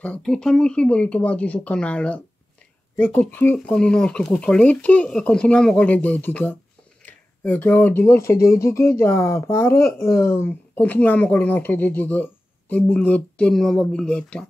Ciao tutti amici, ben sul canale. Eccoci con i nostri cuccioletti e continuiamo con le dediche. Eh, che ho diverse dediche da fare, eh, continuiamo con le nostre dediche dei biglietti, del nuovo biglietto.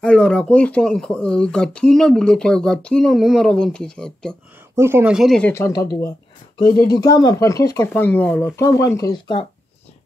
Allora, questo è il gattino, il biglietto del gattino numero 27. Questa è una serie 62 che dedichiamo a Francesca Spagnuolo. Ciao Francesca,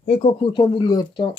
ecco qui il tuo biglietto.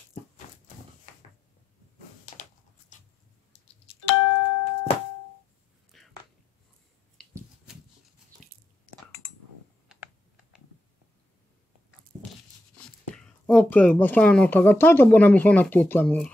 Ok, basta la nostra gattata, buona visione a tutti amici.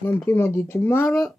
Non prima di zoomare.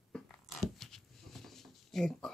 Ecco.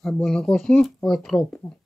Va bene così o è troppo?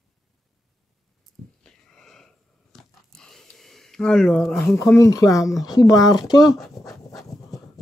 Allora, incominciamo. Si parte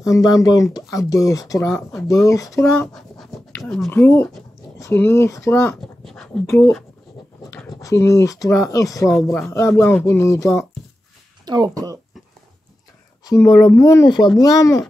andando a destra, a destra, giù, sinistra, giù, sinistra e sopra. E abbiamo finito. Ok. Simbolo bonus abbiamo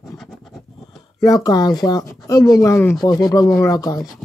la casa e vediamo un po' se troviamo la casa.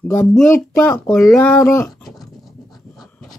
Gabbietta collare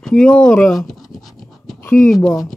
fiore cibo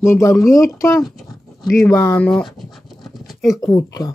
medaglietta divano e cuccia.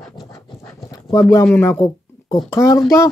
Qua abbiamo una co coccarda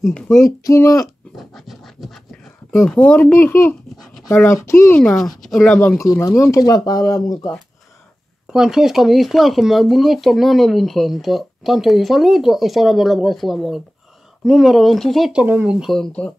il pettine, le forbici, la lattina e la banchina. Niente da fare, amica. Francesca, mi dispiace, ma il biglietto non è vincente. Tanto vi saluto e sarà per la prossima volta. Numero 27 non vincente.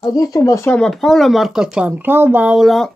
Adesso passiamo a Paola Marcaccian. Ciao Paola,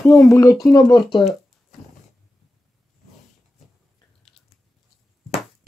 qui un bigliettino per te.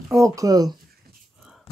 Ok.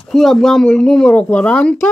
Qui abbiamo il numero 40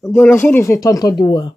della serie 72,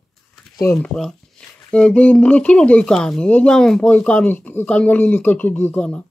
sempre. E del bollettino dei cani. Vediamo un po' i cani, i cagnolini che ci dicono.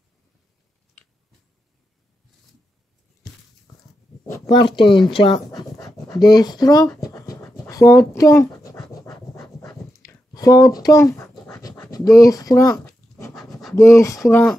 Partenza destra, sotto, sotto, destra, destra,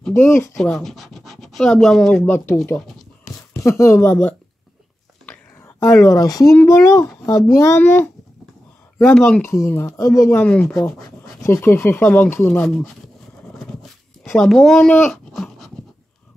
destra e abbiamo sbattuto. vabbè. Allora simbolo abbiamo la banchina. E vediamo un po' se c'è questa banchina. Sapone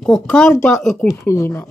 coccarda e cuscino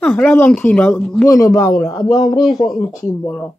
ah la banchina. Bene Paola abbiamo preso il simbolo.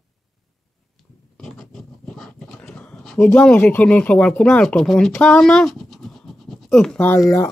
Vediamo se ce n'è qualcun altro. Fontana e palla.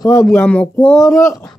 Poi abbiamo cuore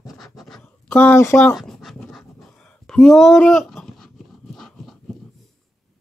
casa, fiore,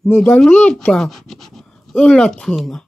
medaglietta e latina.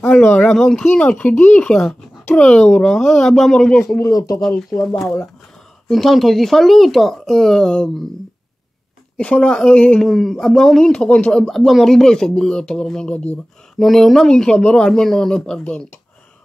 Allora, la panchina ci dice 3 euro e abbiamo ripreso il biglietto carissima Paola. Intanto ti saluto eh, e sarà, eh, abbiamo vinto contro, abbiamo ripreso il biglietto per meglio dire. Non è una vincita però almeno non è perdente.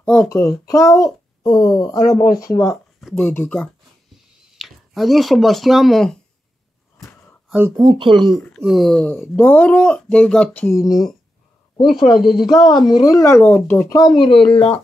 Ok, ciao, eh, alla prossima dedica. Adesso passiamo ai cuccioli eh, d'oro dei gattini. Questo la dedicavo a Mirella Loddo. Ciao Mirella.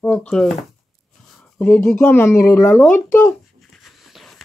Ok. Dedichiamo a Mirella Loddo.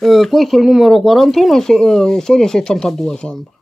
Eh, questo è il numero 41, se, eh, serie 72 sempre.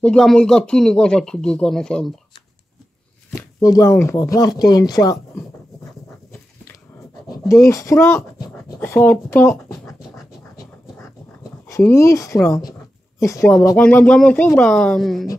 Vediamo i gattini cosa ci dicono sempre. Vediamo un po'. Partenza destra, sotto, sinistra e sopra. Quando andiamo sopra mm,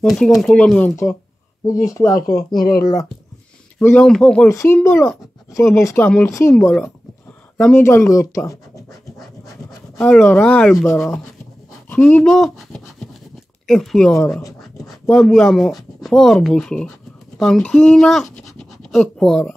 non si conclude niente. Mi dispiace Mirella. Vediamo un po' col simbolo, se peschiamo il simbolo, la medaglietta. Allora, albero, cibo e fiore. Poi abbiamo forbici, panchina e cuore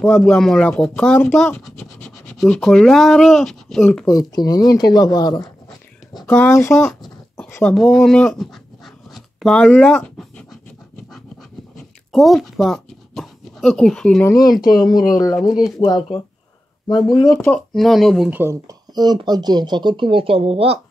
poi abbiamo la coccarda il collare e il pettine niente da fare. Casa sapone palla coppa e cuscino niente Mirella mi dispiace ma il biglietto non è vincente e pazienza che ci possiamo fare?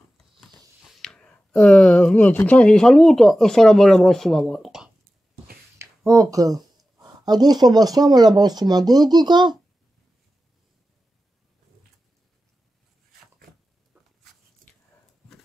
Eh, niente, intanto vi saluto e sarebbe la prossima volta. Ok, adesso passiamo alla prossima dedica.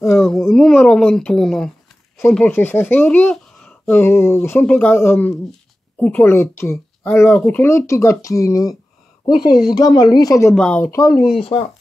Eh, numero 21, sempre stessa serie, eh, sempre um, cuccioletti. Allora, cuccioletti gattini. Questo si chiama Luisa De Bao. Ciao Luisa.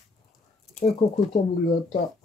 Ecco tuo biglietto.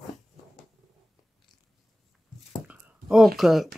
Ok.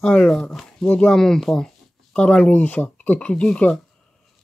Allora, vediamo un po'. Cara Luisa, che ci dice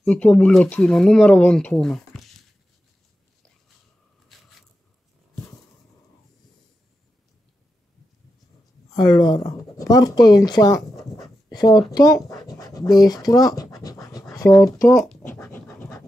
il tuo bollettino numero 21. Allora, partenza sotto, destra, sotto,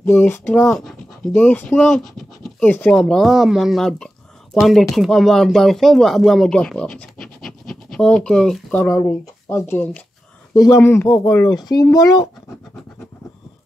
destra, destra e sopra. Ah, mannaggia, quando ci fa andare sopra abbiamo già perso. Ok, cara Luisa, pazienza. Vediamo un po' con lo simbolo.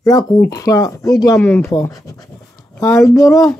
La cuccia, vediamo un po'. Albero,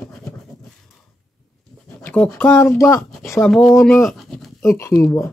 coccarda, sapone e cibo.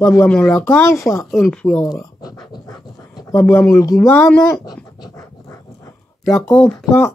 Abbiamo la casa e il fiore. Abbiamo il divano, la coppa,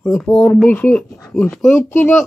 le forbici, il pettine,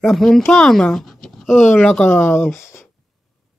la fontana e la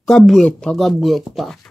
gabbietta, gabbietta.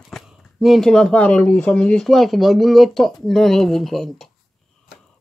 Niente da fare Luisa, mi dispiace ma il biglietto non è vincente.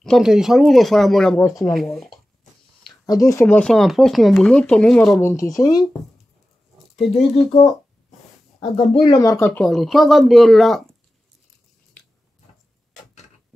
Tanto ti saluto e saremo la prossima volta. Adesso passiamo al prossimo biglietto numero 26 che dedico a Gabriella Marcaccioli. Ciao Gabriella!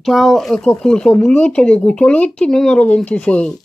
Ciao, ecco qui il tuo biglietto dei cuccioletti numero 26.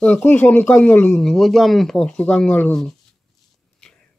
E qui sono i cagnolini, vediamo un po' questi cagnolini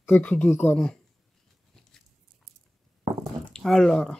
che ci dicono. Allora,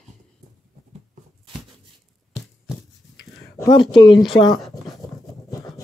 partenza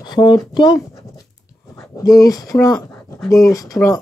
sotto, destra, destra,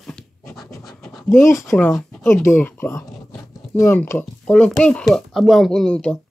destra e destra. Niente, con le frecce abbiamo finito.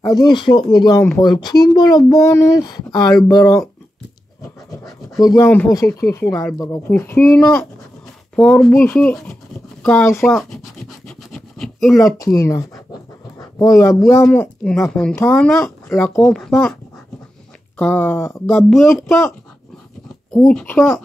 Adesso vediamo un po' il simbolo bonus, albero. Vediamo un po' se c'è un albero. Cucina, forbici, casa e lattina. Poi abbiamo una fontana, la coppa, gabbietta, cuccia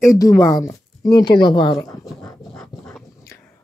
e divano. Niente da fare.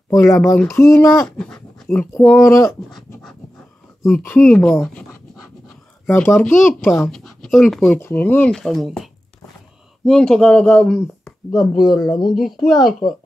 Poi la banchina, il cuore, il cibo, la targhetta e il pettine. Niente amici. Niente cara Gabriella, mi dispiace,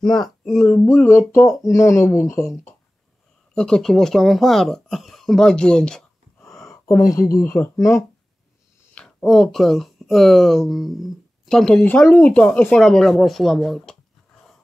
ma il biglietto non è vincente. E che ci possiamo fare? Pazienza, come si dice, no? Ok, ehm, tanto vi saluto e sarà per la prossima volta.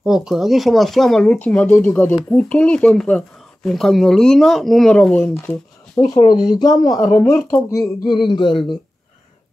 Ok, adesso passiamo all'ultima dedica dei cuccioli, sempre un cagnolino, numero 20. Questo lo dedichiamo a Roberto Ghiringhelli.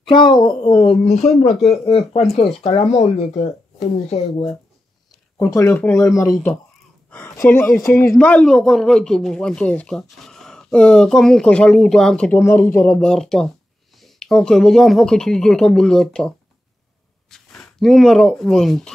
Ciao, oh, mi sembra che è Francesca, la moglie che, che mi segue col telefono del marito. Se, se mi sbaglio correggimi Francesca. Eh, comunque saluto anche tuo marito Roberto. Ok, vediamo un po' che ci dice il tuo biglietto. Numero 20.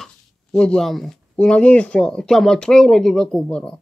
Vediamo. Fino adesso siamo a 3 euro di recupero.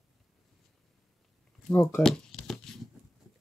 Ok.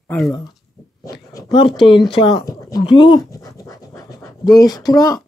Allora. Partenza giù destra,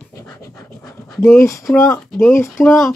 destra, destra,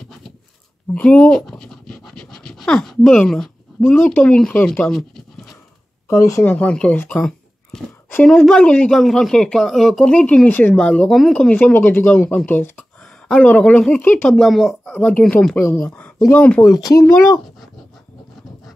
giù. Ah, bene, biglietto vincente, carissima Francesca. Se non sbaglio ti chiami Francesca, eh, correggimi se sbaglio, comunque mi sembra che ti chiami Francesca. Allora, con le freccette abbiamo raggiunto un premio. Vediamo un po' il simbolo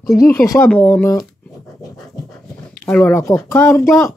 che dice sapone. Allora, coccarda,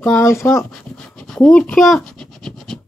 casa, cuccia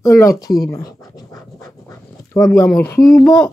e lattina. Poi abbiamo cibo,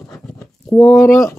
cuore,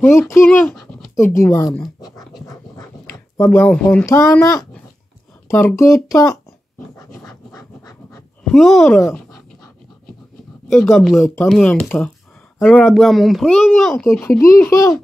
pettine e divano. Poi abbiamo fontana, targhetta, fiore e gabbietta, niente. Allora abbiamo un premio che ci dice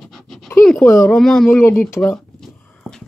5 euro, ma meglio di 3.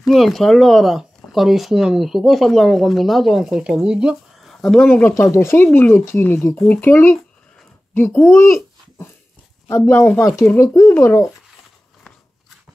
Niente, allora carissimi amici, questo abbiamo combinato con questo video. abbiamo grattato sei bigliettini di cuccioli, di cui abbiamo fatto il recupero,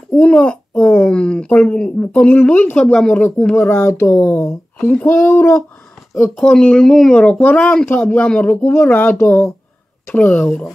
uno um, con, con il Wink abbiamo recuperato 5 euro e con il numero 40 abbiamo recuperato 3 euro.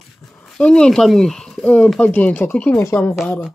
E niente amici, eh, pazienza, che ci possiamo fare?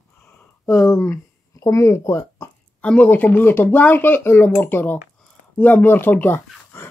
Eh, comunque, a me questo biglietto piace e lo porterò. Vi avverto già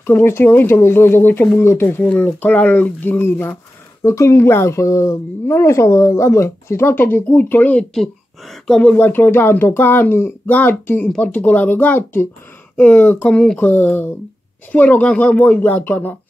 che prossimamente vedrete questo biglietto sul canale di Lina perché mi piace, non lo so, vabbè, si tratta di cuccioletti che piacciono tanto, cani, gatti, in particolare gatti, e comunque spero che anche a voi piacciono.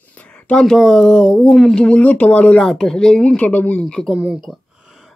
Tanto un biglietto vale l'altro, se devi vincere vinci comunque.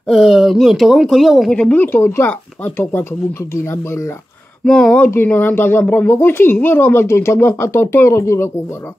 Eh, niente, comunque io con questo biglietto ho già fatto qualche vincitina bella. Ma oggi non è andata proprio così, vero Pazienza? Abbiamo fatto 8 euro di recupero.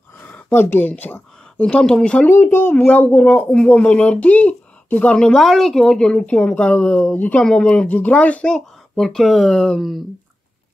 Pazienza. Intanto vi saluto, vi auguro un buon venerdì di carnevale, che oggi è l'ultimo, diciamo, venerdì grasso, perché ehm,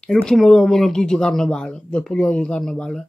è l'ultimo venerdì di carnevale, del periodo di carnevale.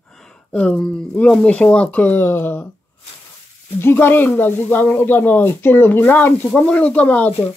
Um, io ho messo anche Zigarella, Zigarella, stelle bilanci, come le chiamate?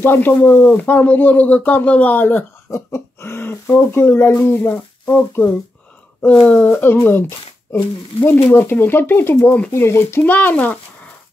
Tanto per far vedere che carnevale. ok, la luna, ok. Eh, e niente buon divertimento a tutti, buon fine settimana.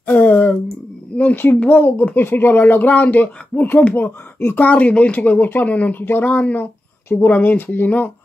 Eh, non si può festeggiare alla grande, purtroppo i carri penso che quest'anno non ci saranno, sicuramente di no,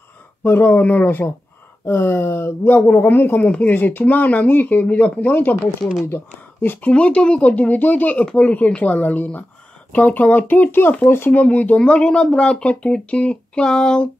però non lo so. Eh, vi auguro comunque un buon fine settimana, amici, vi do appuntamento al prossimo video. Iscrivetevi, condividete e pollice su alla linea. Ciao ciao a tutti, al prossimo video, un bacio e un abbraccio a tutti, ciao!